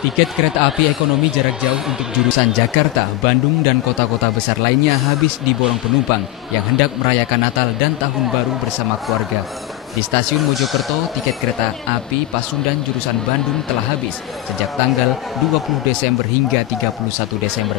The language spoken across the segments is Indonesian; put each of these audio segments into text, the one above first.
Tiket kereta api ekonomi jarak jauh untuk jurusan Jakarta, Bandung, dan kota-kota besar lainnya habis di borong penumpang yang hendak merayakan Natal dan Tahun Baru bersama keluarga. Di stasiun Mojokerto, tiket kereta api Pasundan jurusan Bandung telah habis sejak tanggal 20 Desember hingga 31 Desember.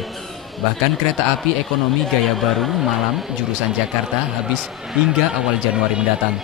Bahkan kereta api ekonomi gaya baru malam jurusan Jakarta habis hingga awal Januari mendatang.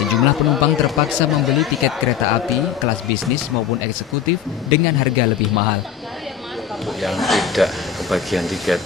Sejumlah penumpang terpaksa membeli tiket kereta api kelas bisnis maupun eksekutif dengan harga lebih mahal. Yang tidak kebagian tiket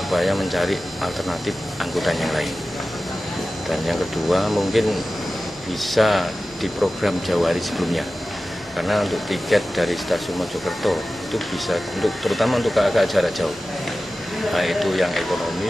supaya mencari alternatif angkutan yang lain. Dan yang kedua mungkin bisa diprogram jauh hari sebelumnya. Karena untuk tiket dari stasiun Mojokerto itu bisa untuk terutama untuk kakak jarak jauh. Nah itu yang ekonomi,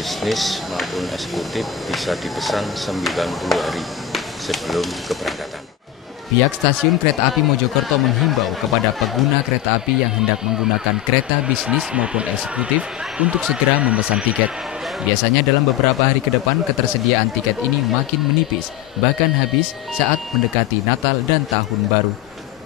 bisnis maupun eksekutif bisa dipesan 90 hari sebelum keberangkatan. Pihak stasiun kereta api Mojokerto menghimbau kepada pengguna kereta api yang hendak menggunakan kereta bisnis maupun eksekutif untuk segera memesan tiket. Biasanya dalam beberapa hari ke depan ketersediaan tiket ini makin menipis, bahkan habis saat mendekati Natal dan Tahun Baru.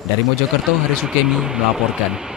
Dari Mojokerto, Harisukemi melaporkan.